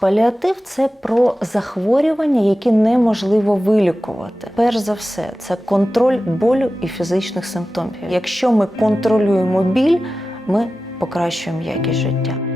Паліатив це про захворювання, які неможливо вилікувати. Перш за все, це контроль болю і фізичних симптомів. Якщо ми контролюємо біль, ми покращуємо якість життя.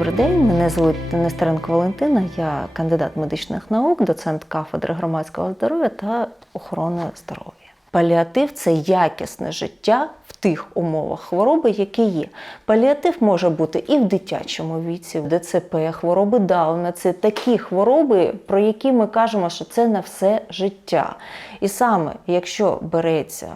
Добрий день, мене звуть Нестеренко Валентина. Я кандидат медичних наук, доцент кафедри громадського здоров'я та охорони здоров'я. Паліатив це якісне життя в тих умовах хвороби, які є. Паліатив може бути і в дитячому віці, в ДЦП, хвороби Дауна. Це такі хвороби, про які ми кажемо, що це на все життя. І саме якщо береться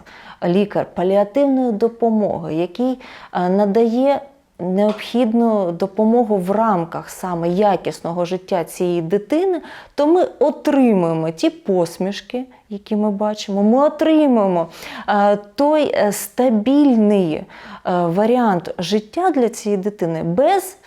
лікар паліативної допомоги, який е, надає необхідну допомогу в рамках саме якісного життя цієї дитини, то ми отримуємо ті посмішки, які ми бачимо. Ми отримуємо е, той е, стабільний е, варіант життя для цієї дитини без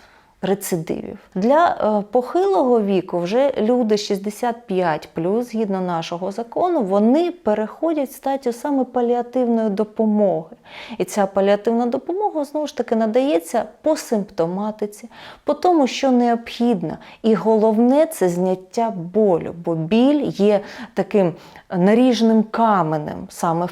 рецидивів. Для е, похилого віку вже люди 65 згідно нашого закону, вони переходять в стадію саме паліативної допомоги. І ця паліативна допомога знову ж таки надається по симптоматиці, по тому, що необхідно. І головне це зняття болю, бо біль є таким наріжним каменем саме в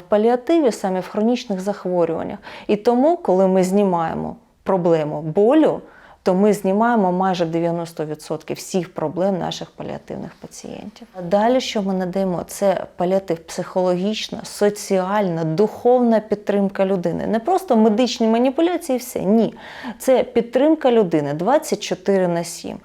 паліативі, саме в хронічних захворюваннях. І тому, коли ми знімаємо проблему болю, то ми знімаємо майже 90% всіх проблем наших паліативних пацієнтів. А Далі, що ми надаємо, це паліатив психологічна, соціальна, духовна підтримка людини. Не просто медичні маніпуляції, і все. Ні. Це підтримка людини 24 на 7.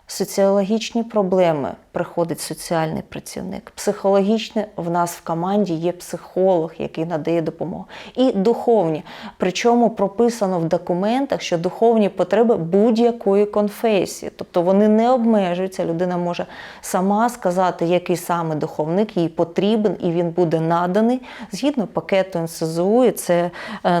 Соціологічні проблеми приходить соціальний працівник. Психологічне в нас в команді є психолог, який надає допомогу. І духовні. Причому прописано в документах, що духовні потреби будь-якої конфесії. Тобто вони не обмежуються. Людина може сама сказати, який саме духовник їй потрібен, і він буде наданий згідно пакету НСЗУ, і це е,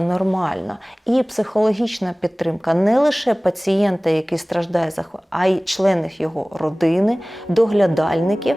нормально. І психологічна підтримка не лише пацієнта, який страждає захворюванням, а й членів його родини, доглядальників.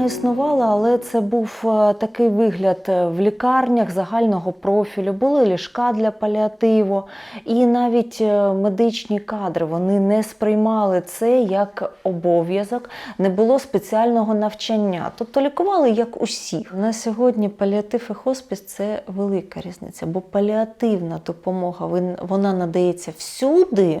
Існувала, але це був е, такий вигляд е, в лікарнях загального профілю. Були ліжка для паліативу, і навіть е, медичні кадри вони не сприймали це як обов'язок, не було спеціального навчання. Тобто лікували як усіх. На сьогодні паліатив і хоспіс це велика різниця, бо паліативна допомога вона надається всюди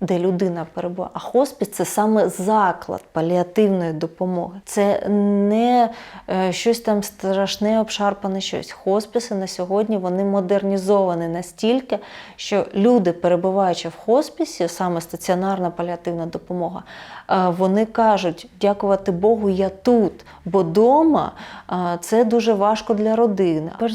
де людина перебуває. А хоспіс це саме заклад паліативної допомоги. Це не е, щось там страшне, обшарпане щось. Хоспіси на сьогодні вони модернізовані настільки, що люди, перебуваючи в хоспісі, саме стаціонарна паліативна допомога, е, вони кажуть, дякувати Богу, я тут, бо дома е, це дуже важко для родини. Перш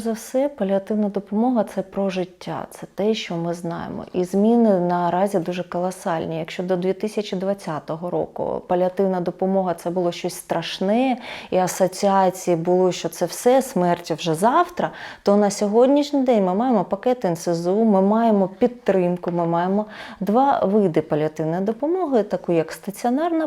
за все, паліативна допомога це про життя, це те, що ми знаємо. І зміни наразі дуже колосальні. Якщо до 2020 року паліативна допомога це було щось страшне, і асоціації було, що це все смерть вже завтра, то на сьогоднішній день ми маємо пакет НСЗУ, ми маємо підтримку, ми маємо два види паліативної допомоги, таку як стаціонарна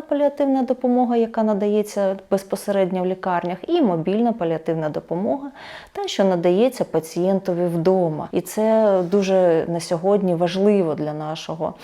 паліативна допомога, яка надається безпосередньо в лікарнях, і мобільна паліативна допомога, та що надається пацієнтові вдома. І це дуже на сьогодні важливо для нашого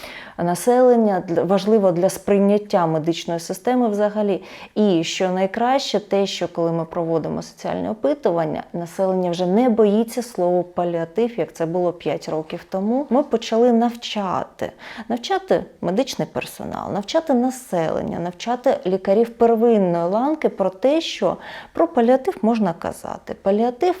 населення, важливо для сприйняття медичної системи взагалі. І що найкраще, те, що коли ми проводимо соціальне опитування, населення вже не боїться слово паліатив, як це було 5 років тому. Ми почали навчати, навчати медичний персонал, навчати населення, навчати лікарів первинної ланки про те, що про паліатив можна казати, паліатив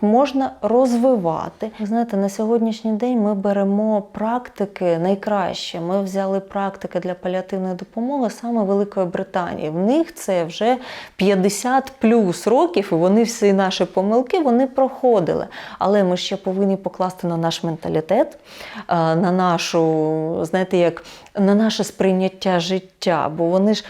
можна розвивати. Ви знаєте, на сьогоднішній день ми беремо практики найкраще. Ми взяли практики для паліативної допомоги саме Великої Британії. В них це вже 50 плюс років, і вони всі наші помилки вони проходили. Але ми ще повинні покласти на наш менталітет, е, на нашу, знаєте, як на наше сприйняття життя, бо вони ж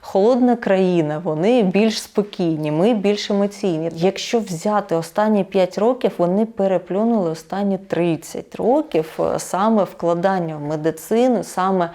холодна країна, вони більш спокійні, ми більш емоційні. Якщо взяти останні 5 років, вони переплюнули останні 30 років е, саме вкладання в медицину, саме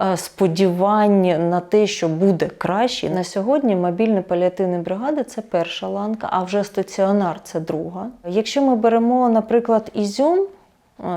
е, сподівання на те, що буде краще. На сьогодні мобільні паліативні бригади це перша ланка, а вже стаціонар це друга. Якщо ми беремо, наприклад, Ізюм,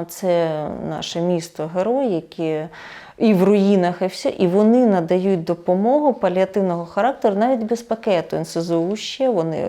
Це наше місто герой, яке і в руїнах, і все, і вони надають допомогу паліативного характеру навіть без пакету. НСЗУ ще вони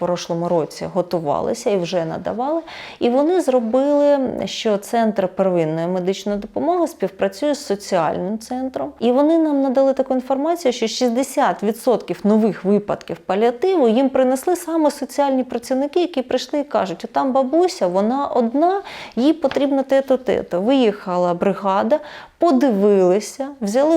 прошлому році готувалися і вже надавали. І вони зробили, що центр первинної медичної допомоги співпрацює з соціальним центром. І вони нам надали таку інформацію, що 60% нових випадків паліативу їм принесли саме соціальні працівники, які прийшли і кажуть, там бабуся, вона одна, їй потрібно те-то, те-то. Виїхала бригада, подивилися, взяли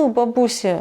у бабусі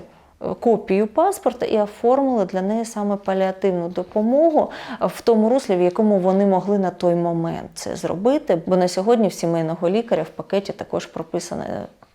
копію паспорта і оформили для неї саме паліативну допомогу в тому руслі, в якому вони могли на той момент це зробити. Бо на сьогодні в сімейного лікаря в пакеті також прописані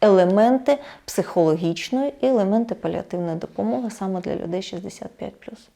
елементи психологічної і елементи паліативної допомоги саме для людей 65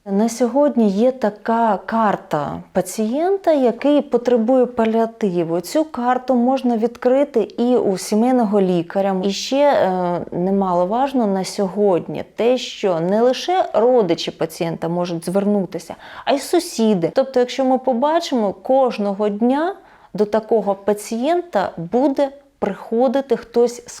На сьогодні є така карта пацієнта, який потребує паліативу. Цю карту можна відкрити і у сімейного лікаря. І ще е, немало важно на сьогодні те, що не лише родичі пацієнта можуть звернутися, а й сусіди. Тобто, якщо ми побачимо кожного дня до такого пацієнта буде приходити хтось з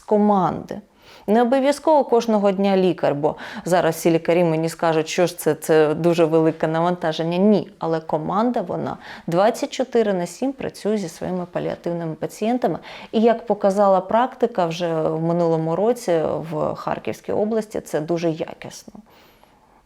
команди. Не обов'язково кожного дня лікар, бо зараз всі лікарі мені скажуть, що ж це, це дуже велике навантаження. Ні, але команда вона 24 на 7 працює зі своїми паліативними пацієнтами. І як показала практика вже в минулому році в Харківській області, це дуже якісно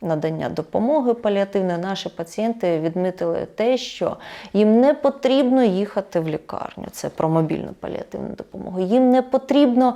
надання допомоги паліативної, наші пацієнти відмітили те, що їм не потрібно їхати в лікарню. Це про мобільну паліативну допомогу. Їм не потрібно,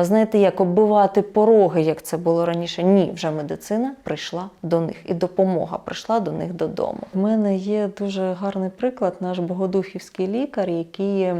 знаєте, як оббивати пороги, як це було раніше. Ні, вже медицина прийшла до них, і допомога прийшла до них додому. У мене є дуже гарний приклад, наш богодухівський лікар, який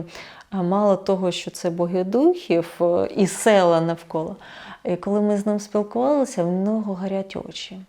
мало того, що це Богодухів і села навколо. І коли ми з ним спілкувалися, в нього горять очі.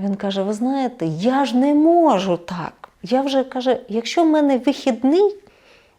Він каже: Ви знаєте, я ж не можу так. Я вже каже, якщо в мене вихідний,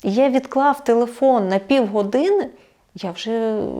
і я відклав телефон на півгодини, я вже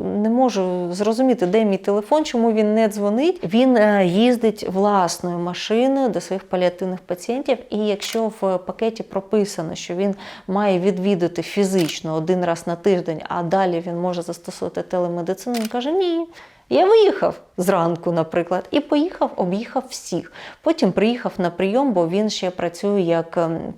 не можу зрозуміти, де мій телефон, чому він не дзвонить. Він е, їздить власною машиною до своїх паліативних пацієнтів. І якщо в пакеті прописано, що він має відвідати фізично один раз на тиждень, а далі він може застосувати телемедицину, він каже: Ні. Я виїхав зранку, наприклад, і поїхав, об'їхав всіх. Потім приїхав на прийом, бо він ще працює як ем,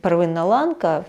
первинна ланка.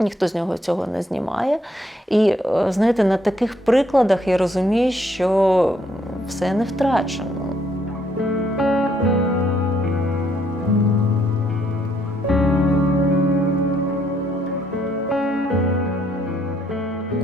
Ніхто з нього цього не знімає. І е, знаєте, на таких прикладах я розумію, що все не втрачено.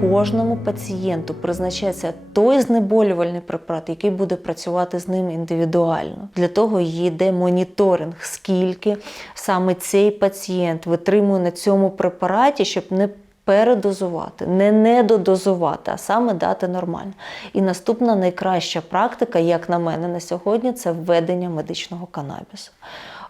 Кожному пацієнту призначається той знеболювальний препарат, який буде працювати з ним індивідуально. Для того йде моніторинг, скільки саме цей пацієнт витримує на цьому препараті, щоб не передозувати, не недодозувати, а саме дати нормально. І наступна найкраща практика, як на мене, на сьогодні, це введення медичного канабісу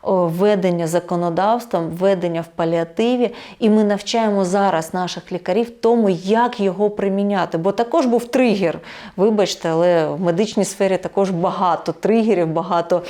введення законодавством, введення в паліативі, і ми навчаємо зараз наших лікарів тому, як його приміняти. Бо також був тригер. Вибачте, але в медичній сфері також багато тригерів, багато,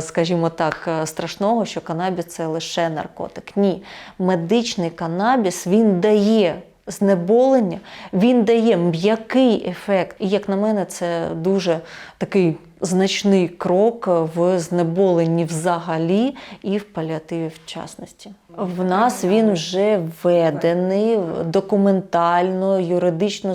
скажімо так, страшного, що канабіс це лише наркотик. Ні, медичний канабіс він дає. Знеболення, він дає м'який ефект. І, як на мене, це дуже такий значний крок в знеболенні взагалі і в паліативі в частності. В нас він вже введений, документально, юридично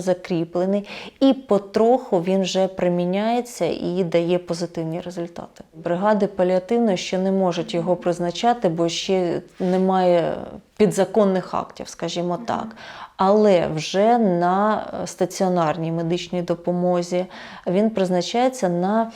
закріплений, і потроху він вже приміняється і дає позитивні результати. Бригади паліативної ще не можуть його призначати, бо ще немає підзаконних актів, скажімо так. Але вже на стаціонарній медичній допомозі він призначається на,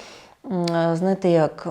знаєте, як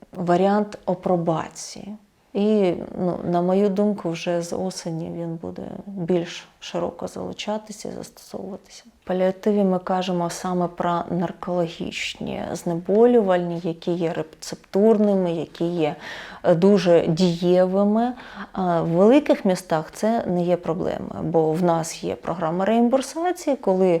варіант опробації. І, ну, на мою думку, вже з осені він буде більш широко залучатися і застосовуватися. Паліативі ми кажемо саме про наркологічні знеболювальні, які є рецептурними, які є е, дуже дієвими. В великих містах це не є проблемою, бо в нас є програма реімбурсації, коли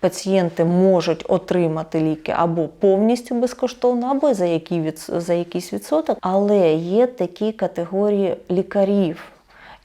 пацієнти можуть отримати ліки або повністю безкоштовно, або за, від, за якийсь відсоток. Але є такі категорії лікарів,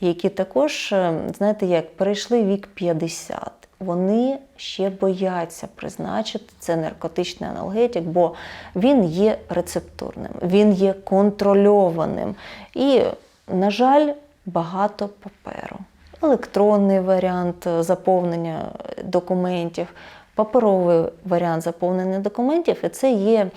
які також, е, знаєте, як перейшли вік 50. Вони ще бояться призначити це наркотичний аналгетик, бо він є рецептурним, він є контрольованим. І, на жаль, багато паперу. Електронний варіант заповнення документів, паперовий варіант заповнення документів, і це є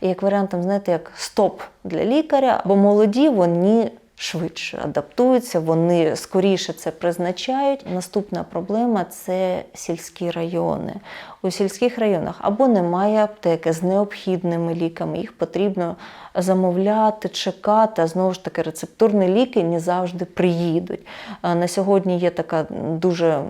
як варіантом, знаєте, як стоп для лікаря, бо молоді вони швидше адаптуються, вони скоріше це призначають. Наступна проблема це сільські райони. У сільських районах або немає аптеки з необхідними ліками, їх потрібно замовляти, чекати. А знову ж таки, рецептурні ліки не завжди приїдуть. На сьогодні є така дуже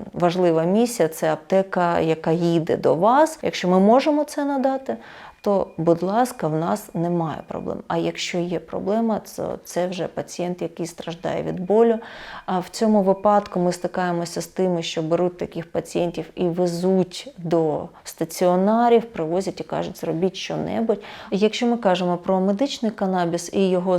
важлива місія це аптека, яка їде до вас. Якщо ми можемо це надати, то, будь ласка, в нас немає проблем. А якщо є проблема, то це вже пацієнт, який страждає від болю. А в цьому випадку ми стикаємося з тими, що беруть таких пацієнтів і везуть до стаціонарів, привозять і кажуть, зробіть що-небудь. Якщо ми кажемо про медичний канабіс і його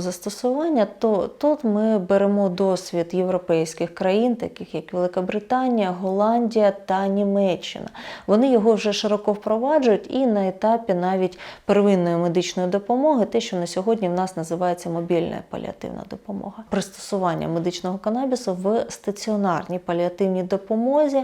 застосування, то тут ми беремо досвід європейських країн, таких як Велика Британія, Голландія та Німеччина. Вони його вже широко впроваджують і на етапі навіть первинної медичної допомоги, те, що на сьогодні в нас називається мобільна паліативна допомога. Пристосування медичного канабісу в стаціонарній паліативній допомозі,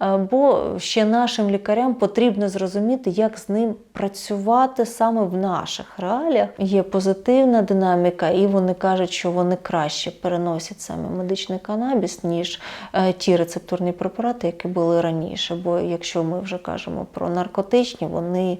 е, бо ще нашим лікарям потрібно зрозуміти, як з ним працювати саме в наших реаліях. Є позитивна динаміка, і вони кажуть, що вони краще переносять саме медичний канабіс, ніж е, ті рецептурні препарати, які були раніше. Бо якщо ми вже кажемо про наркотичні, вони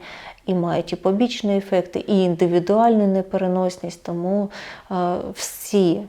і мають і побічні ефекти, і індивідуальну непереносність, тому е, всі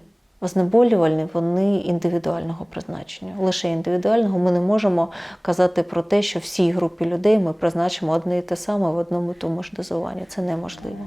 знеболювальні вони індивідуального призначення. Лише індивідуального ми не можемо казати про те, що всій групі людей ми призначимо одне і те саме в одному тому ж дозуванні. Це неможливо.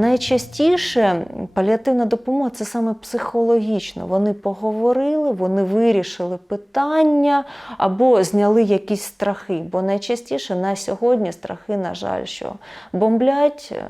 Найчастіше паліативна допомога це саме психологічно. Вони поговорили, вони вирішили питання або зняли якісь страхи. Бо найчастіше на сьогодні страхи, на жаль, що бомблять е,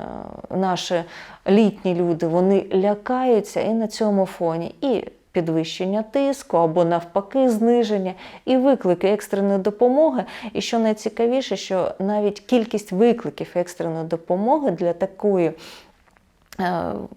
наші літні люди, вони лякаються і на цьому фоні. І Підвищення тиску або навпаки зниження, і виклики екстреної допомоги. І що найцікавіше, що навіть кількість викликів екстреної допомоги для такої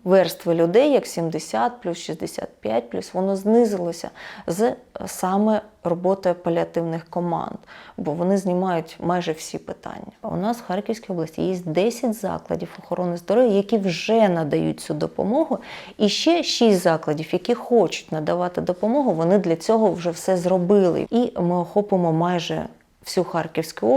верстви людей, як 70 плюс 65 плюс, воно знизилося з е, саме роботою паліативних команд, бо вони знімають майже всі питання. У нас в Харківській області є 10 закладів охорони здоров'я, які вже надають цю допомогу, і ще 6 закладів, які хочуть надавати допомогу, вони для цього вже все зробили. І ми охопимо майже всю Харківську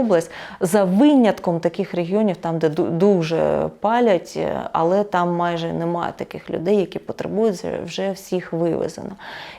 область за винятком таких регіонів, там де дуже палять, е, але там майже немає таких людей, які потребують вже- вже всіх вивезено.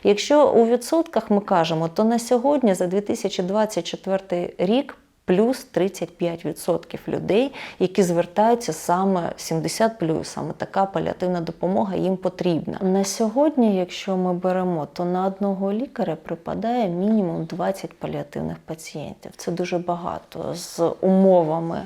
Якщо у відсотках ми кажемо, то на сьогодні за 2024 рік. Плюс 35% людей, які звертаються саме 70 плюс, саме така паліативна допомога їм потрібна. На сьогодні, якщо ми беремо, то на одного лікаря припадає мінімум 20 паліативних пацієнтів. Це дуже багато з умовами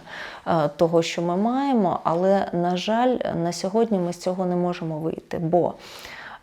е, того, що ми маємо, але на жаль, на сьогодні ми з цього не можемо вийти. бо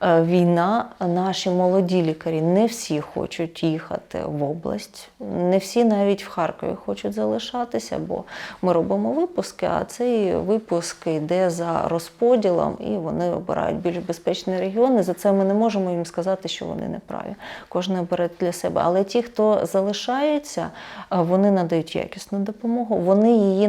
Війна, наші молоді лікарі не всі хочуть їхати в область, не всі навіть в Харкові хочуть залишатися, бо ми робимо випуски, а цей випуск йде за розподілом, і вони обирають більш безпечні регіони. За це ми не можемо їм сказати, що вони не праві. Кожен бере для себе. Але ті, хто залишається, е, вони надають якісну допомогу, вони її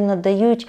надають.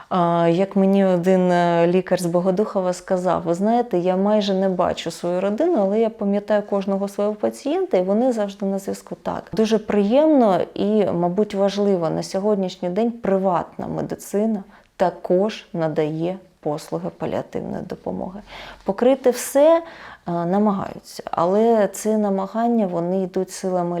Як мені один е, лікар з Богодухова сказав, ви знаєте, я майже не бачу свою родину, але я пам'ятаю кожного свого пацієнта, і вони завжди на зв'язку. Так дуже приємно і, мабуть, важливо на сьогоднішній день приватна медицина. також надає послуги паліативної допомоги. Покрити все е, намагаються, але ці намагання вони йдуть силами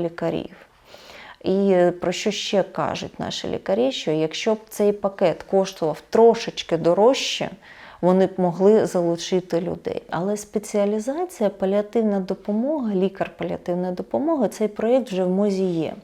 лікарів. І е, про що ще кажуть наші лікарі? Що якщо б цей пакет коштував трошечки дорожче, вони б могли залучити людей. Але спеціалізація паліативна допомога, лікар паліативної допомоги, цей проєкт вже в МОЗі є.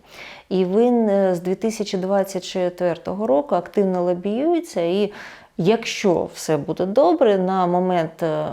І він е, з 2024 року активно лобіюється. І якщо все буде добре, на момент е,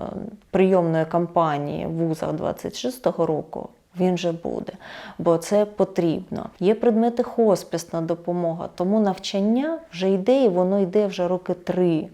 прийомної кампанії в вузах 26-го року. Він вже буде, бо це потрібно. Є предмети хоспісна допомога, тому навчання вже йде, і воно йде вже роки три.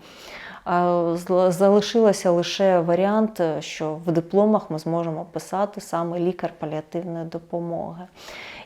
Залишилося лише варіант, що в дипломах ми зможемо писати саме лікар паліативної допомоги.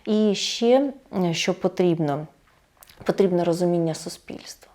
І ще е, що потрібно, потрібне розуміння суспільства.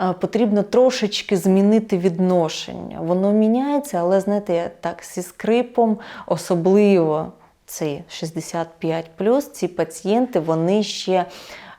Е, Потрібно трошечки змінити відношення. Воно міняється, але знаєте, так зі скрипом, особливо ці 65 ці пацієнти, вони ще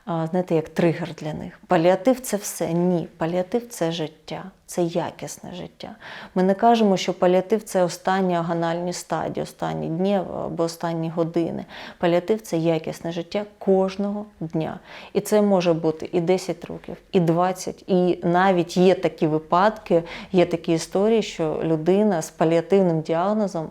знаєте, як тригер для них. Паліатив це все. Ні, паліатив це життя, це якісне життя. Ми не кажемо, що паліатив це останні агональні стадії, останні дні або останні години. Паліатив це якісне життя кожного дня. І це може бути і 10 років, і 20, і навіть є такі випадки, є такі історії, що людина з паліативним діагнозом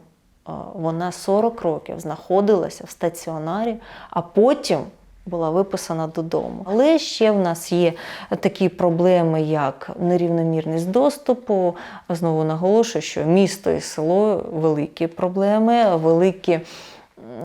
вона 40 років знаходилася в стаціонарі, а потім була виписана додому. Але ще в нас є такі проблеми, як нерівномірність доступу. Знову наголошую, що місто і село великі проблеми, великі.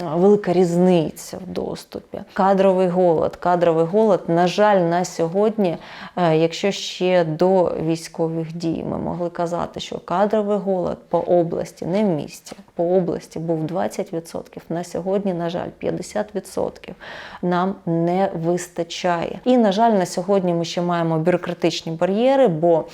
Велика різниця в доступі. Кадровий голод. Кадровий голод, на жаль, на сьогодні, е, якщо ще до військових дій ми могли казати, що кадровий голод по області, не в місті, по області був 20%. На сьогодні, на жаль, 50% нам не вистачає. І, на жаль, на сьогодні ми ще маємо бюрократичні бар'єри, бо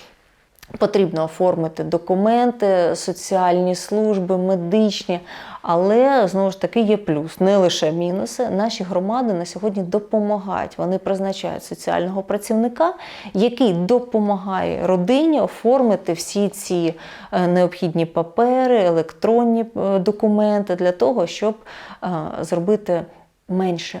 Потрібно оформити документи, соціальні служби, медичні, але знову ж таки є плюс, не лише мінуси. Наші громади на сьогодні допомагають. Вони призначають соціального працівника, який допомагає родині оформити всі ці е, необхідні папери, електронні е, документи для того, щоб е, зробити. Менше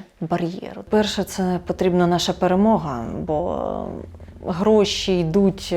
бар'єру. Перше, це потрібна наша перемога, бо гроші йдуть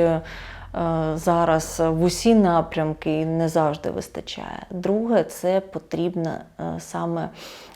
зараз в усі напрямки і не завжди вистачає. Друге, це потрібно е, саме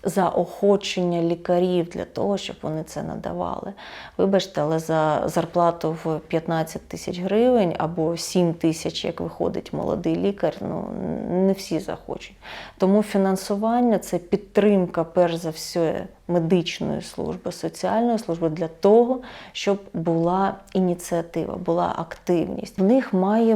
заохочення лікарів для того, щоб вони це надавали. Вибачте, але за зарплату в 15 тисяч гривень або 7 тисяч, як виходить молодий лікар, ну не всі захочуть. Тому фінансування це підтримка, перш за все, медичної служби, соціальної служби для того, щоб була ініціатива, була активність. В них має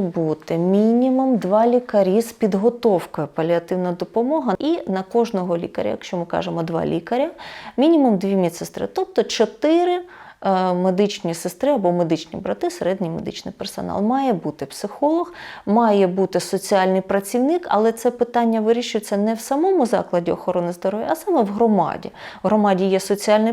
бути мінімум два лікарі з підготовкою паліативна допомога, і на кожного лікаря, якщо ми кажемо два лікаря, мінімум дві медсестри, тобто чотири. Е, Медичні сестри або медичні брати, середній медичний персонал. Має бути психолог, має бути соціальний працівник, але це питання вирішується не в самому закладі охорони здоров'я, а саме в громаді. В громаді є соціальний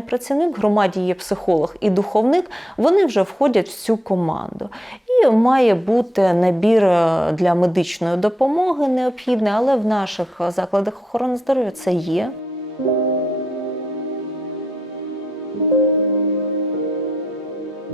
працівник, в громаді є психолог і духовник. Вони вже входять в цю команду. І має бути набір е, для медичної допомоги необхідний, але в наших закладах охорони здоров'я це є.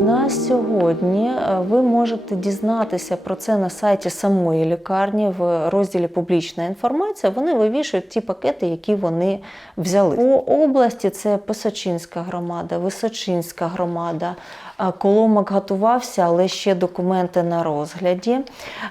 На сьогодні е, ви можете дізнатися про це на сайті самої лікарні в розділі Публічна інформація. Вони вивішують ті пакети, які вони взяли. По області це Писочинська громада, Височинська громада. Е, Коломак готувався, але ще документи на розгляді.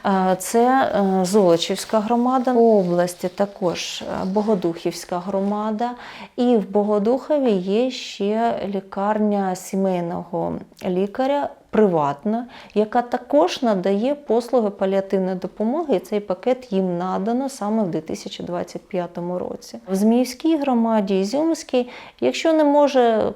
Е, Це Золочівська громада. По області також Богодухівська громада. І в Богодухові є ще лікарня сімейного лікаря. Приватна, яка також надає послуги паліативної допомоги, і цей пакет їм надано саме в 2025 році. В Зміївській громаді, Ізюмській, якщо не може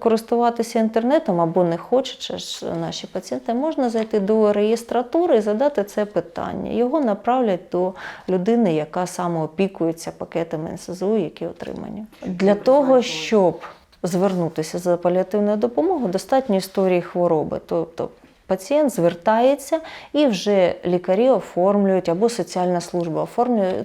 користуватися інтернетом або не хоче, чи ж наші пацієнти, можна зайти до реєстратури і задати це питання. Його направлять до людини, яка саме опікується пакетами НСЗУ, які отримані. Для того, щоб звернутися за паліативною допомогою, достатньо історії хвороби, тобто пацієнт звертається і вже лікарі оформлюють або соціальна служба оформлює.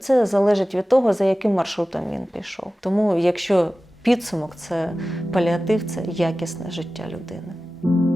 Це залежить від того, за яким маршрутом він пішов. Тому, якщо підсумок це паліатив, це якісне життя людини.